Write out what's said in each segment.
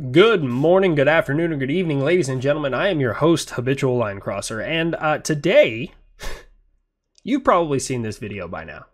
Good morning, good afternoon, or good evening, ladies and gentlemen. I am your host, Habitual Linecrosser, and uh, today, you've probably seen this video by now.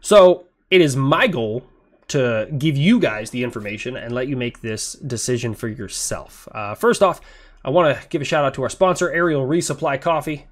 So, it is my goal to give you guys the information and let you make this decision for yourself. Uh, first off, I want to give a shout out to our sponsor, Ariel Resupply Coffee.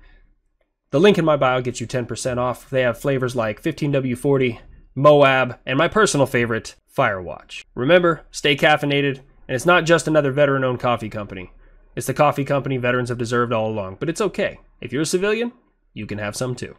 The link in my bio gets you 10% off. They have flavors like 15W40, Moab, and my personal favorite, Firewatch. Remember, stay caffeinated, and it's not just another veteran owned coffee company. It's the coffee company veterans have deserved all along, but it's okay. If you're a civilian, you can have some too.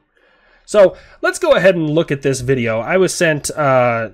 So let's go ahead and look at this video. I was sent uh,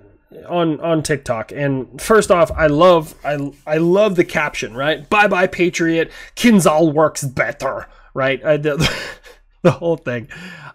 on on TikTok, and first off, I love I I love the caption. Right, bye bye Patriot. Kinzhal works better. Right, uh, the, the whole thing.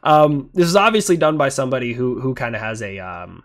Um, this is obviously done by somebody who who kind of has a um,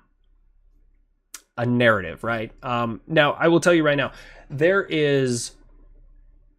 a narrative, right? Um, now, I will tell you right now, there is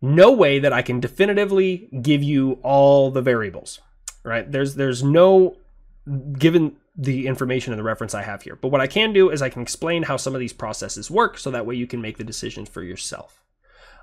no way that I can definitively give you all the variables, right? There's there's no given the information and the reference I have here. But what I can do is I can explain how some of these processes work so that way you can make the decisions for yourself.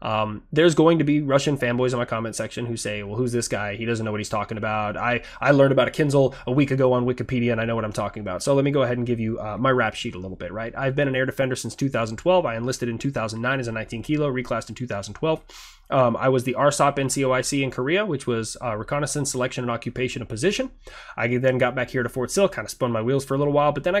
Um, there's going to be Russian fanboys in my comment section who say, "Well, who's this guy? He doesn't know what he's talking about." I I learned about a Kinzhal a week ago on Wikipedia, and I know what I'm talking about. So let me go ahead and give you uh, my rap sheet a little bit. Right, I've been an air defender since 2012. I enlisted in 2009 as a 19 kilo, reclassed in 2012. Um, I was the RSOP NCOIC in Korea, which was uh, reconnaissance, selection, and occupation of position. I then got back here to Fort Sill, kind of spun my wheels for a little while, but then I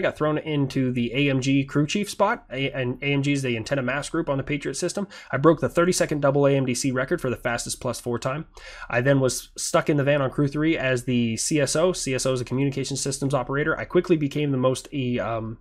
got thrown into the AMG crew chief spot. A- and AMG is the antenna mast group on the Patriot system. I broke the 30 second double AMDC record for the fastest plus four time. I then was stuck in the van on crew three as the CSO. CSO is a communication systems operator. I quickly became the most um,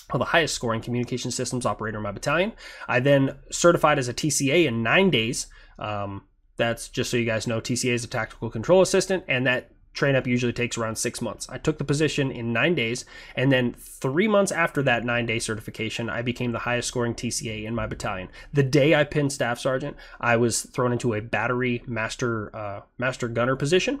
the highest scoring communication systems operator in my battalion. I then certified as a TCA in nine days. Um, that's just so you guys know, TCA is a tactical control assistant, and that train up usually takes around six months. I took the position in nine days, and then three months after that nine day certification, I became the highest scoring TCA in my battalion. The day I pinned staff sergeant, I was thrown into a battery master uh, master gunner position.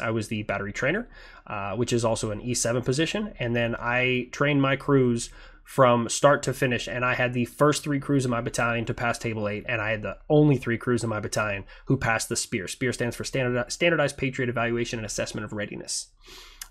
I was the battery trainer, uh, which is also an E7 position, and then I trained my crews from start to finish. And I had the first three crews in my battalion to pass table eight, and I had the only three crews in my battalion who passed the SPEAR. SPEAR stands for Standardized Patriot Evaluation and Assessment of Readiness.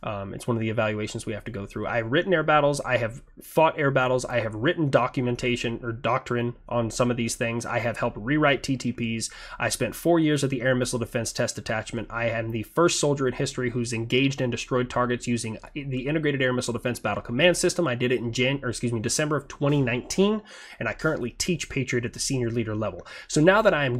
Um, it's one of the evaluations we have to go through. I've written air battles. I have fought air battles. I have written documentation or doctrine on some of these things. I have helped rewrite TTPs. I spent four years at the Air Missile Defense Test Detachment. I am the first soldier in history who's engaged and destroyed targets using the Integrated Air Missile Defense Battle Command System. I did it in Jan, or excuse me, December of 2019, and I currently teach Patriot at the senior leader level. So now that I am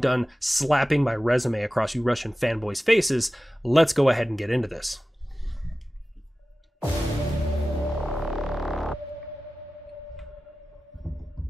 done slapping my resume across you Russian fanboys' faces, let's go ahead and get into this.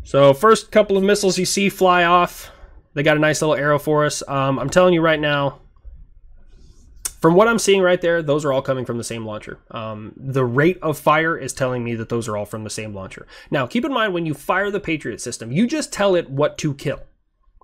So first couple of missiles you see fly off, they got a nice little arrow for us. Um, I'm telling you right now, from what I'm seeing right there, those are all coming from the same launcher. Um, the rate of fire is telling me that those are all from the same launcher. Now, keep in mind when you fire the Patriot system, you just tell it what to kill.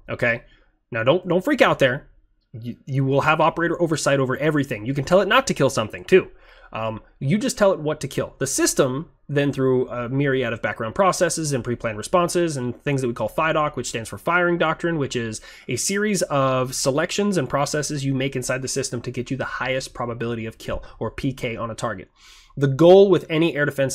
Okay. Now, don't don't freak out there. You, you will have operator oversight over everything. You can tell it not to kill something too. Um, you just tell it what to kill. The system then, through a myriad of background processes and pre-planned responses and things that we call FIDOC, which stands for firing doctrine, which is a series of selections and processes you make inside the system to get you the highest probability of kill or PK on a target. The goal with any air defense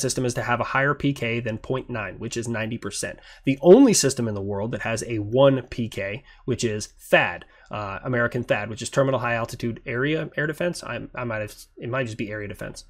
system is to have a higher PK than 0.9, which is 90%. The only system in the world that has a 1 PK, which is THAAD, uh, American THAAD, which is Terminal High Altitude Area Air Defense. I, I might have, it might just be Area Defense.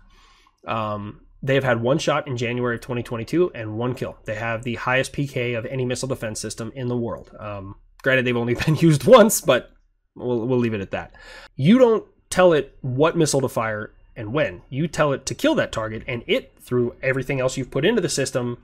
Um, they have had one shot in January of 2022 and one kill. They have the highest PK of any missile defense system in the world. Um, granted, they've only been used once, but we'll, we'll leave it at that. You don't tell it what missile to fire and when. You tell it to kill that target, and it, through everything else you've put into the system,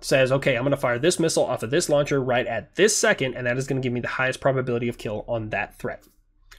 says, okay, I'm going to fire this missile off of this launcher right at this second, and that is going to give me the highest probability of kill on that threat.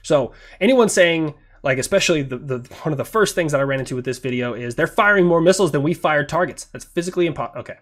So, anyone saying, like especially the, the one of the first things that I ran into with this video is they're firing more missiles than we fired targets. That's physically impossible. Okay.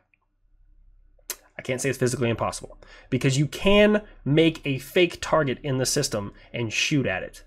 I can't say it's physically impossible because you can make a fake target in the system and shoot at it.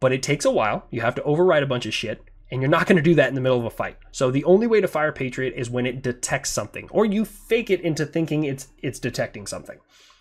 But it takes a while. You have to override a bunch of shit And you're not going to do that in the middle of a fight. So the only way to fire Patriot is when it detects something, or you fake it into thinking it's it's detecting something.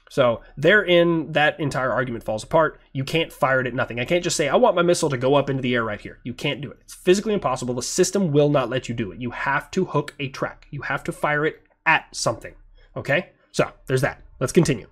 So therein, that entire argument falls apart. You can't fire it at nothing. I can't just say, I want my missile to go up into the air right here. You can't do it. It's physically impossible. The system will not let you do it. You have to hook a track. You have to fire it at something. Okay? So there's that. Let's continue.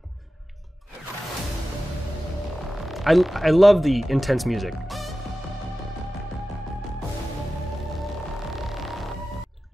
I, I love the intense music.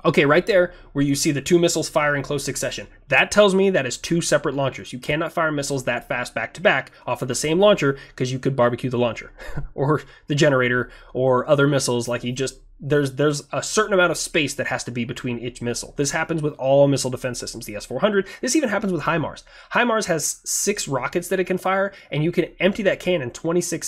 Okay, right there where you see the two missiles fire in close succession. That tells me that is two separate launchers. You cannot fire missiles that fast back to back off of the same launcher because you could barbecue the launcher or the generator or other missiles like you just there's there's a certain amount of space that has to be between each missile. This happens with all missile defense systems, the S400. This even happens with HIMARS. HIMARS has 6 rockets that it can fire and you can empty that can in 26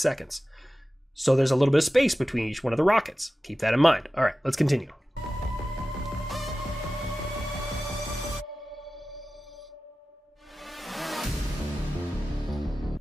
seconds. So there's a little bit of space between each one of the rockets. Keep that in mind. All right, let's continue.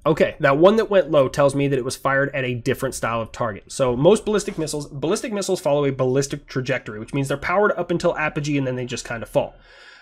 Okay, that one that went low tells me that it was fired at a different style of target. So most ballistic missiles, ballistic missiles follow a ballistic trajectory, which means they're powered up until apogee and then they just kind of fall,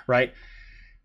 right?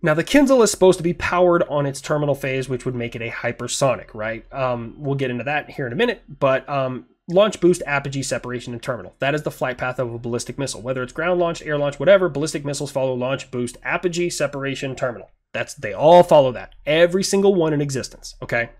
Now the Kinzhal is supposed to be powered on its terminal phase, which would make it a hypersonic, right? Um, we'll get into that here in a minute, but um, launch boost apogee separation and terminal. That is the flight path of a ballistic missile. Whether it's ground launch, air launch, whatever, ballistic missiles follow launch boost apogee separation terminal. That's they all follow that. Every single one in existence, okay?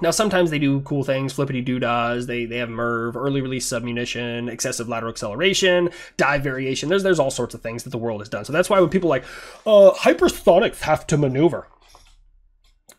Now, sometimes they do cool things, flippity doodahs. They they have MIRV, early release submunition, excessive lateral acceleration, dive variation. There's there's all sorts of things that the world has done. So that's why when people like, uh, hypersonics have to maneuver.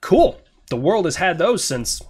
Cool. The world has had those since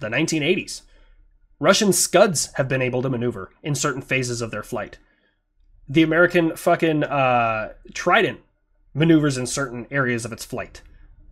the 1980s. Russian Scuds have been able to maneuver in certain phases of their flight. The American fucking uh, Trident maneuvers in certain areas of its flight.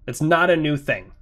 It's not a new thing.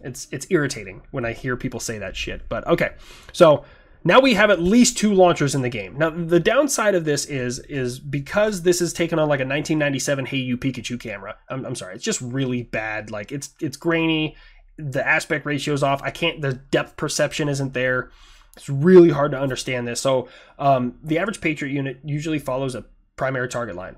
It's it's irritating when I hear people say that shit. But okay, so now we have at least two launchers in the game. Now the downside of this is is because this is taken on like a 1997 Hey You Pikachu camera. I'm, I'm sorry, it's just really bad. Like it's it's grainy. The aspect ratio's off. I can't. The depth perception isn't there. It's really hard to understand this. So um, the average Patriot unit usually follows a primary target line,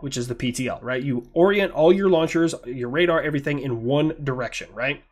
which is the PTL, right? You orient all your launchers, your radar, everything in one direction, right?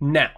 Now,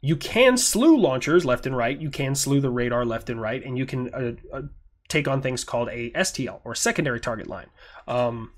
you can slew launchers left and right. You can slew the radar left and right, and you can uh, uh, take on things called a STL or secondary target line. Um,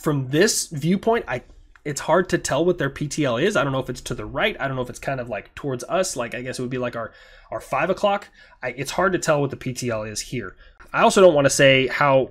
from this viewpoint, I it's hard to tell what their PTL is. I don't know if it's to the right. I don't know if it's kind of like towards us. Like I guess it would be like our our five o'clock. I, it's hard to tell what the PTL is here. I also don't want to say how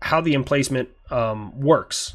how the emplacement um, works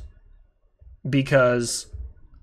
because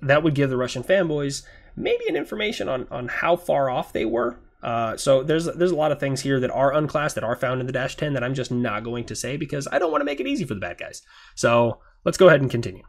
that would give the Russian fanboys maybe an information on on how far off they were. Uh, so there's there's a lot of things here that are unclassed that are found in the dash 10 that I'm just not going to say because I don't want to make it easy for the bad guys. So let's go ahead and continue.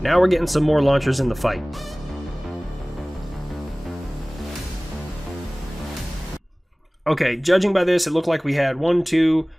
Now we're getting some more launchers in the fight. Okay, judging by this, it looked like we had one, two,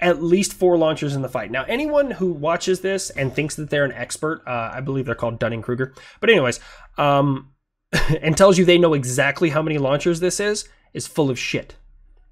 at least four launchers in the fight. Now, anyone who watches this and thinks that they're an expert, uh, I believe they're called Dunning Kruger. But anyways, um, and tells you they know exactly how many launchers this is, is full of shit.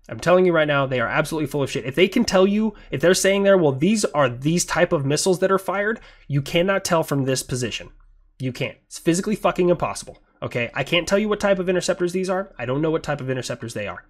I'm telling you right now, they are absolutely full of shit. If they can tell you, if they're saying there, well, these are these type of missiles that are fired, you cannot tell from this position. You can't. It's physically fucking impossible. Okay, I can't tell you what type of interceptors these are. I don't know what type of interceptors they are.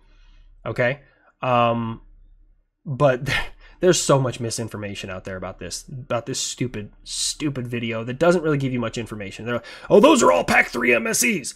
Okay. Um, but there's so much misinformation out there about this, about this stupid, stupid video that doesn't really give you much information. They're like, oh, those are all PAC 3 MSEs.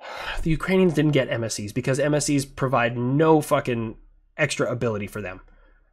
The Ukrainians didn't get MSEs because MSEs provide no fucking extra ability for them.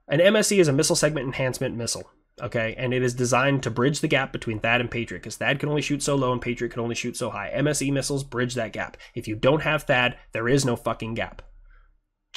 An MSE is a missile segment enhancement missile okay? And it is designed to bridge the gap between THAAD and Patriot because THAAD can only shoot so low and Patriot can only shoot so high. MSE missiles bridge that gap. If you don't have THAAD, there is no fucking gap.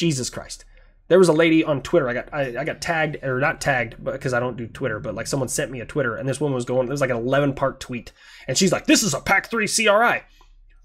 Jesus Christ. There was a lady on Twitter. I got I, I got tagged or not tagged because I don't do Twitter, but like someone sent me a Twitter and this woman was going. It was like an 11 part tweet, and she's like, "This is a PAC three CRI."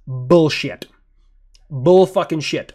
Bullshit. Bull fucking shit.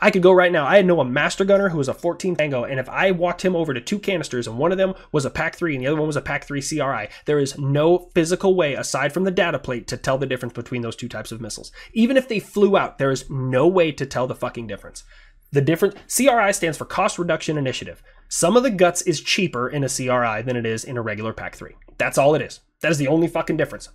I could go right now. I know a master gunner who was a 14 Tango, and if I walked him over to two canisters and one of them was a PAC 3 and the other one was a PAC 3 CRI, there is no physical way aside from the data plate to tell the difference between those two types of missiles. Even if they flew out, there is no way to tell the fucking difference. The difference CRI stands for cost reduction initiative. Some of the guts is cheaper in a CRI than it is in a regular PAC 3. That's all it is. That is the only fucking difference.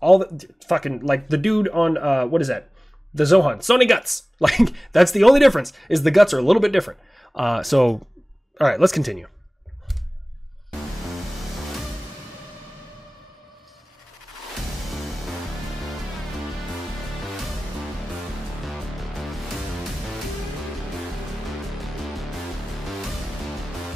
All the fucking like the dude on uh what is that? The Zohan, Sony guts. Like that's the only difference. Is the guts are a little bit different. Uh so all right, let's continue.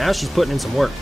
Now she's putting in some work.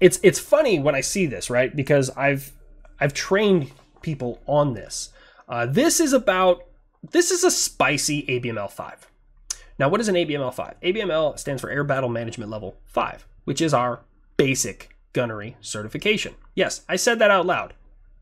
It's it's funny when I see this, right? Because I've I've trained people on this. Uh, this is about this is a spicy ABML five. Now, what is an ABML five? ABML stands for Air Battle Management Level five, which is our basic gunnery certification. Yes, I said that out loud.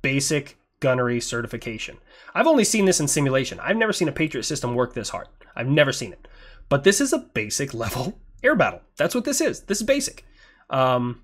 Basic gunnery certification. I've only seen this in simulation. I've never seen a Patriot system work this hard. I've never seen it. But this is a basic level air battle. That's what this is. This is basic. Um,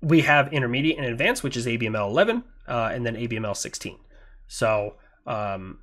we have intermediate and advanced, which is ABML 11, uh, and then ABML 16. So um,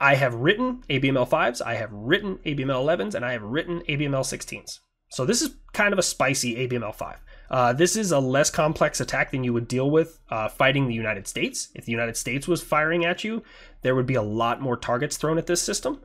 I have written ABML 5s, I have written ABML 11s, and I have written ABML 16s. So this is kind of a spicy ABML 5. Uh, this is a less complex attack than you would deal with uh, fighting the United States. If the United States was firing at you, there would be a lot more targets thrown at this system.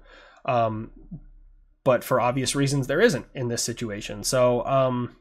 Um, but for obvious reasons, there isn't in this situation. So, um,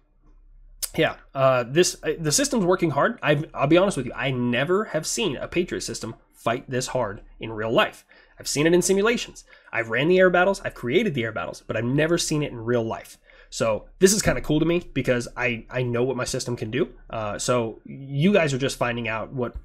yeah, uh, this uh, the system's working hard. i will be honest with you, I never have seen a Patriot system fight this hard in real life. I've seen it in simulations. I've ran the air battles. I've created the air battles, but I've never seen it in real life. So this is kind of cool to me because I I know what my system can do. Uh, so you guys are just finding out what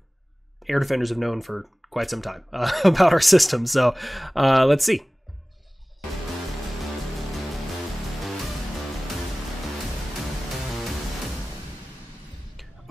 air defenders have known for quite some time uh, about our system. So uh, let's see.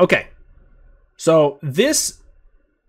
Okay, so this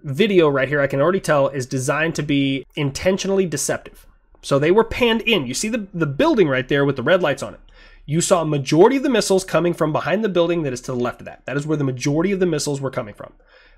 video right here, I can already tell, is designed to be intentionally deceptive. So they were panned in. You see the, the building right there with the red lights on it. You saw a majority of the missiles coming from behind the building that is to the left of that. That is where the majority of the missiles were coming from.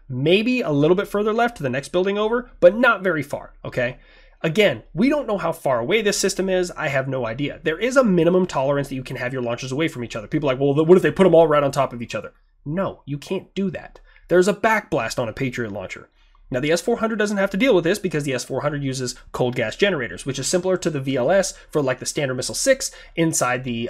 Maybe a little bit further left to the next building over, but not very far, okay? Again, we don't know how far away this system is. I have no idea. There is a minimum tolerance that you can have your launchers away from each other. People are like, well, what if they put them all right on top of each other? No, you can't do that. There's a backblast on a Patriot launcher. Now, the S400 doesn't have to deal with this because the S400 uses cold gas generators, which is similar to the VLS for like the Standard Missile 6 inside the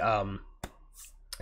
um,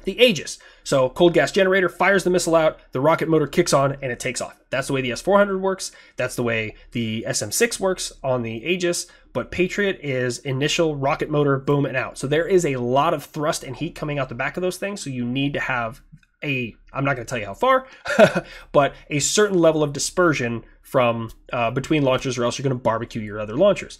the Aegis. So, cold gas generator fires the missile out, the rocket motor kicks on, and it takes off. That's the way the S400 works. That's the way the SM6 works on the Aegis. But Patriot is initial rocket motor, boom, and out. So, there is a lot of thrust and heat coming out the back of those things. So, you need to have a I'm not going to tell you how far, but a certain level of dispersion from uh, between launchers, or else you're going to barbecue your other launchers.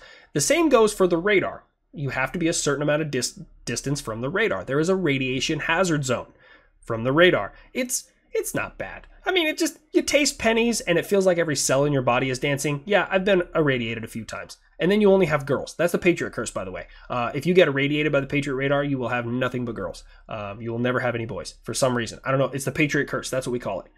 The same goes for the radar. You have to be a certain amount of dis- distance from the radar. There is a radiation hazard zone from the radar. It's it's not bad. I mean, it just you taste pennies and it feels like every cell in your body is dancing. Yeah, I've been irradiated a few times. And then you only have girls. That's the Patriot curse, by the way. Uh, if you get irradiated by the Patriot radar, you will have nothing but girls. Uh, you will never have any boys for some reason. I don't know. It's the Patriot curse. That's what we call it.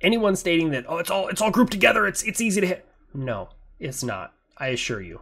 Anyone stating that oh, it's all it's all grouped together. It's it's easy to hit. No, it's not. I assure you.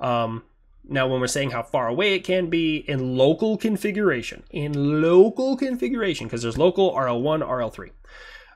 Um, now, when we're saying how far away it can be in local configuration, in local configuration, because there's local RL1, RL3,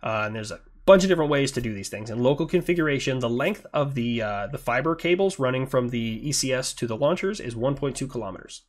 uh, and there's a bunch of different ways to do these things. In local configuration, the length of the uh, the fiber cables running from the ECS to the launchers is 1.2 kilometers.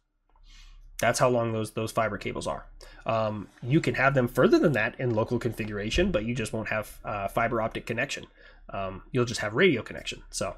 That's how long those those fiber cables are. Um, you can have them further than that in local configuration, but you just won't have uh, fiber optic connection. Um, you'll just have radio connection. So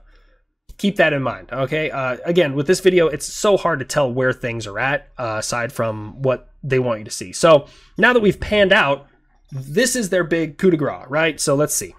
keep that in mind. Okay. Uh, again, with this video, it's so hard to tell where things are at uh, aside from what they want you to see. So now that we've panned out this is their big coup de grace, right? So let's see.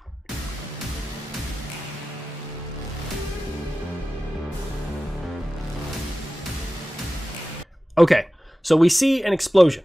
Okay, so we see an explosion.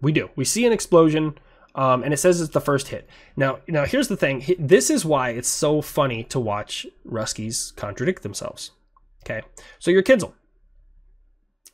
We do. We see an explosion, um, and it says it's the first hit. Now, now here's the thing. This is why it's so funny to watch Ruskies contradict themselves. Okay, so your Kinzhal,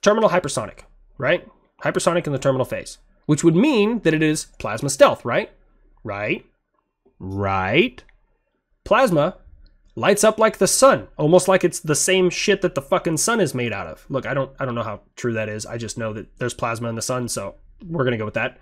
terminal hypersonic, right? Hypersonic in the terminal phase, which would mean that it is plasma stealth, right? Right? Right? Plasma lights up like the sun, almost like it's the same shit that the fucking sun is made out of. Look, I don't I don't know how true that is. I just know that there's plasma in the sun, so we're going to go with that.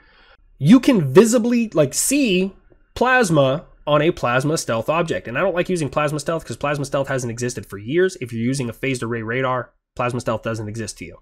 You can visibly like see plasma on a plasma stealth object. And I don't like using plasma stealth because plasma stealth hasn't existed for years. If you're using a phased array radar, plasma stealth doesn't exist to you.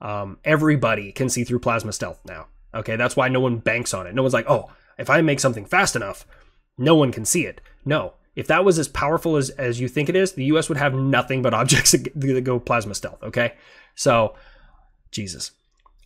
Um, everybody can see through plasma stealth now. Okay, that's why no one banks on it. No one's like, oh, if I make something fast enough, no one can see it. No, if that was as powerful as, as you think it is, the US would have nothing but objects that go plasma stealth. Okay, so Jesus,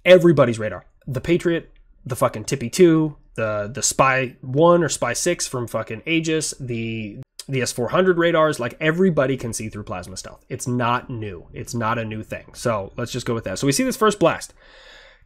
everybody's radar. The Patriot, the fucking Tippy 2, the the Spy 1 or Spy 6 from fucking Aegis, the the S400 radars, like everybody can see through plasma stealth. It's not new. It's not a new thing. So let's just go with that. So we see this first blast.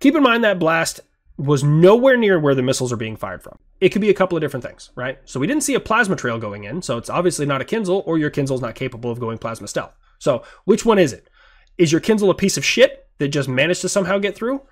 Keep in mind that blast was nowhere near where the missiles are being fired from. It could be a couple of different things, right? So we didn't see a plasma trail going in, so it's obviously not a Kinzhal, or your Kinzhal's not capable of going plasma stealth. So which one is it? Is your Kinzhal a piece of shit that just managed to somehow get through?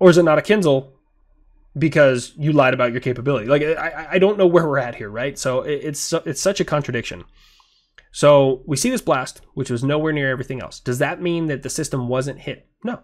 Or is it not a Kinzhal because you lied about your capability? Like I, I don't know where we're at here, right? So it's it's such a contradiction. So we see this blast, which was nowhere near everything else. Does that mean that the system wasn't hit? No.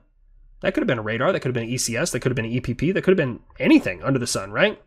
That could have been a radar, that could have been ECS, that could have been EPP, that could have been anything under the sun, right?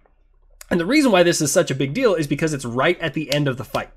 And the reason why this is such a big deal is because it's right at the end of the fight.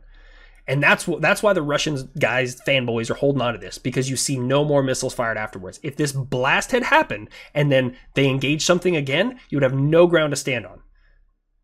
And that's what that's why the Russian guys, fanboys, are holding on to this because you see no more missiles fired afterwards. If this blast had happened and then they engaged something again, you would have no ground to stand on.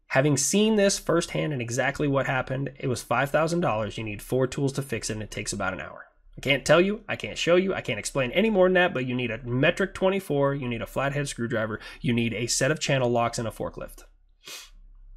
Having seen this firsthand and exactly what happened, it was five thousand dollars. You need four tools to fix it, and it takes about an hour. I can't tell you, I can't show you, I can't explain any more than that, but you need a metric 24, you need a flathead screwdriver, you need a set of channel locks, and a forklift.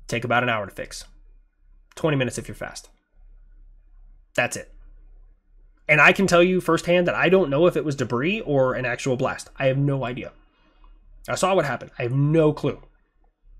Take about an hour to fix. 20 minutes if you're fast. That's it. And I can tell you firsthand that I don't know if it was debris or an actual blast. I have no idea. I saw what happened. I have no clue.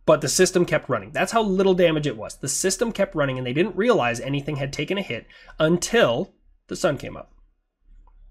But the system kept running. That's how little damage it was. The system kept running and they didn't realize anything had taken a hit until the sun came up.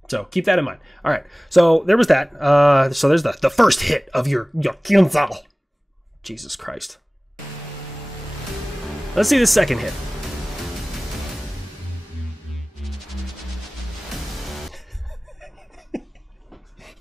So keep that in mind. All right. So there was that. Uh, so there's the, the first hit of your, your Kinzhal. Jesus Christ. Let's see the second hit.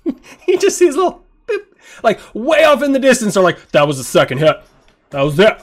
he just sees a little like way off in the distance. Are like, that was the second hit. That was it.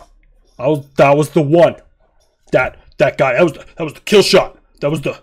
That was that was the one. That that guy. That was that was the kill shot. That was the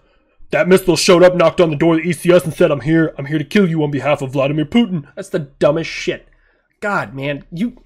that missile showed up, knocked on the door of the ECS, and said, "I'm here. I'm here to kill you on behalf of Vladimir Putin." That's the dumbest shit. God, man, you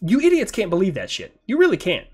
you idiots can't believe that shit. You really can't.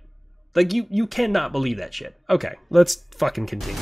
Like you you cannot believe that shit. Okay, let's fucking continue.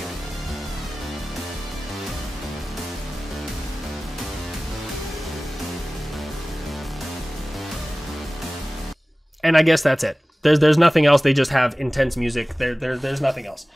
and I guess that's it. There's there's nothing else. They just have intense music. There there there's nothing else.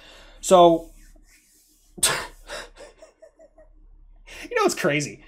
So you know what's crazy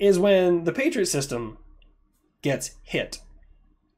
is when the Patriot system gets hit.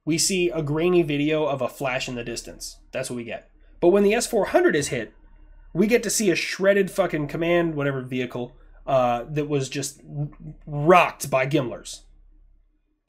We see a grainy video of a flash in the distance. That's what we get. But when the S400 is hit, we get to see a shredded fucking command whatever vehicle uh, that was just rocked by GMLRS.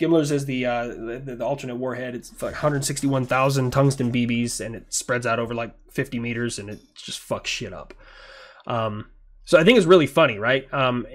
GMLRS is the, uh, the, the alternate warhead. It's like 161,000 tungsten BBs, and it spreads out over like 50 meters, and it just fucks shit up. Um, so I think it's really funny, right? Um,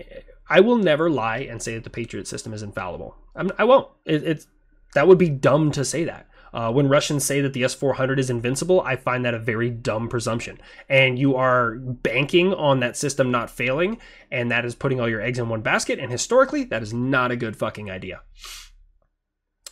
I will never lie and say that the Patriot system is infallible. I'm, I will not It, it's that would be dumb to say that. Uh, when Russians say that the S 400 is invincible, I find that a very dumb presumption. And you are banking on that system not failing, and that is putting all your eggs in one basket. And historically, that is not a good fucking idea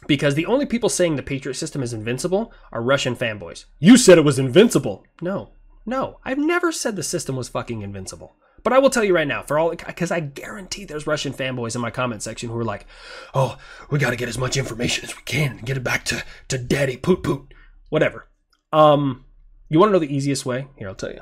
because the only people saying the Patriot system is invincible are Russian fanboys. You said it was invincible. No, no, I've never said the system was fucking invincible. But I will tell you right now, for all because I guarantee there's Russian fanboys in my comment section who are like, "Oh, we got to get as much information as we can and get it back to to Daddy Poot Poot, whatever." Um, you want to know the easiest way? Here, I'll tell you.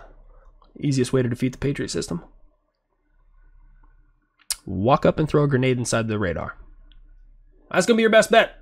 Easiest way to defeat the Patriot system: walk up and throw a grenade inside the radar. That's gonna be your best bet.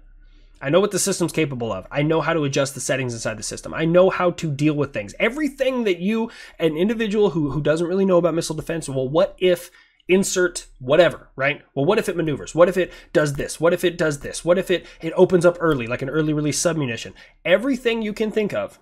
I know what the system's capable of. I know how to adjust the settings inside the system. I know how to deal with things. Everything that you, an individual who, who doesn't really know about missile defense, well, what if insert whatever, right? Well, what if it maneuvers? What if it does this? What if it does this? What if it, it opens up early, like an early release submunition? Everything you can think of,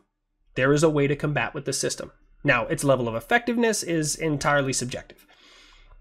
there is a way to combat with the system. Now, its level of effectiveness is entirely subjective.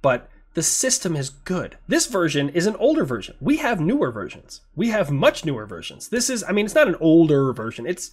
But the system is good. This version is an older version. We have newer versions. We have much newer versions. This is, I mean, it's not an older version. It's,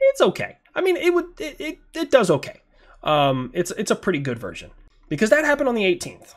it's okay. I mean, it would, it, it, it does okay. Um, it's, it's a pretty good version because that happened on the 18th,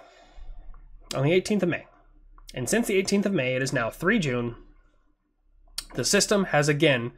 on the 18th of May. And since the 18th of May, it is now 3 June. The system has again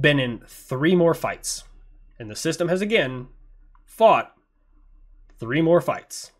been in three more fights. And the system has again fought three more fights.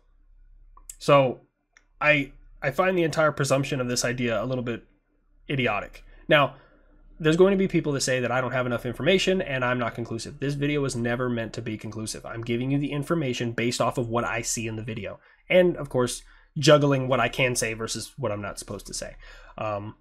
So I I find the entire presumption of this idea a little bit idiotic. Now, there's going to be people that say that I don't have enough information and I'm not conclusive. This video was never meant to be conclusive. I'm giving you the information based off of what I see in the video. And of course, juggling what I can say versus what I'm not supposed to say. Um,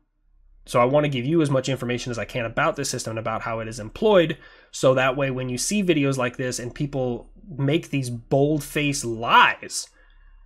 so I want to give you as much information as I can about this system and about how it is employed. So that way, when you see videos like this and people make these bold face lies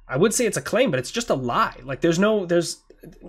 I would say it's a claim, but it's just a lie. Like there's no there's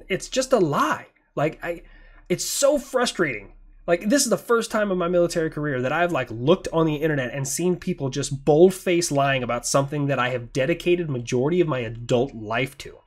it's just a lie. Like I it's so frustrating. Like this is the first time in my military career that I've like looked on the internet and seen people just bold-faced lying about something that I have dedicated majority of my adult life to.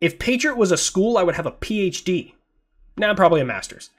If Patriot was a school, I would have a PhD. Now I'm probably a master's.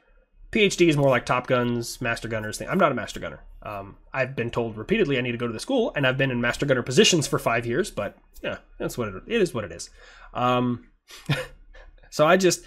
PhD is more like Top Guns, Master Gunners thing. I'm not a Master Gunner. Um, I've been told repeatedly I need to go to the school, and I've been in Master Gunner positions for five years. But yeah, that's what it, it is. What it is. Um, so I just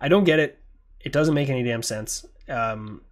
I don't get it. It doesn't make any damn sense. Um,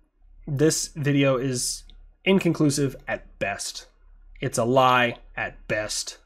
this video is inconclusive at best. It's a lie at best.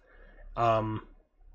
Um,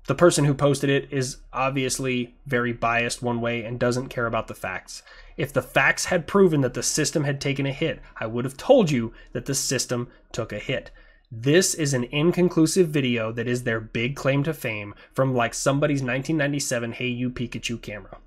the person who posted it is obviously very biased one way and doesn't care about the facts. If the facts had proven that the system had taken a hit, I would have told you that the system took a hit. This is an inconclusive video that is their big claim to fame from like somebody's 1997 Hey You Pikachu camera.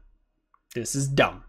This is dumb.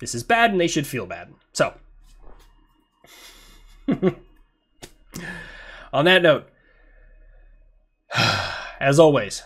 This is bad and they should feel bad. So, on that note, as always,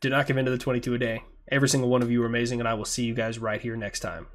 do not give in to the 22 a day. Every single one of you are amazing, and I will see you guys right here next time.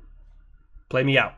Play me out.